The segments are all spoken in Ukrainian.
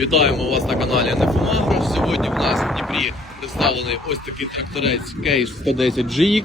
Вітаємо вас на каналі Нефомагро. Сьогодні в нас в Дніпрі представлений ось такий тракторець Case 110 GX.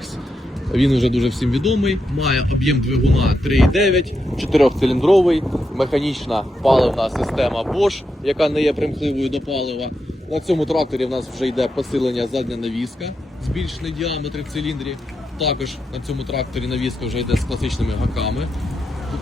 Він вже дуже всім відомий. Має об'єм двигуна 3,9, чотирьохциліндровий, механічна паливна система Bosch, яка не є примхливою до палива. На цьому тракторі в нас вже йде посилення задня навіска, збільшений діаметр в циліндрі. Також на цьому тракторі навіска вже йде з класичними гаками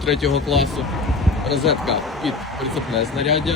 третього класу. Розетка під прицепне знаряддя.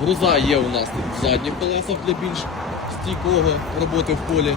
Груза є у нас в задніх колесах для більш стійкого роботи в полі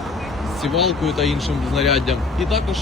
з сівалкою та іншим знаряддям. І також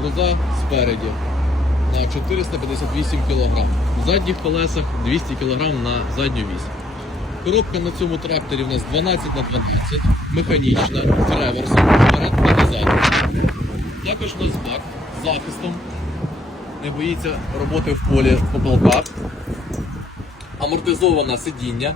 груза спереді на 458 кг. В задніх колесах 200 кг на задню вісь. Коробка на цьому тракторі у нас 12 на 12, механічна, з реверсом, вперед та назад. Також у нас бак з захистом, не боїться роботи в полі по полках, амортизоване сидіння,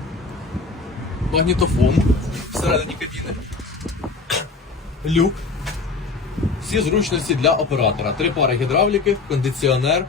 магнітофон всередині кабіни, люк, всі зручності для оператора, три пари гідравліки, кондиціонер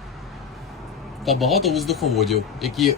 та багато воздуховодів, які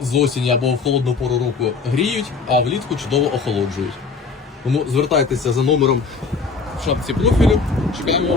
з осені або в холодну пору року гріють, а влітку чудово охолоджують. Тому звертайтеся за номером в шапці профілю. Чекаємо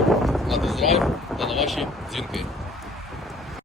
на тест-драйв та на ваші дзвінки.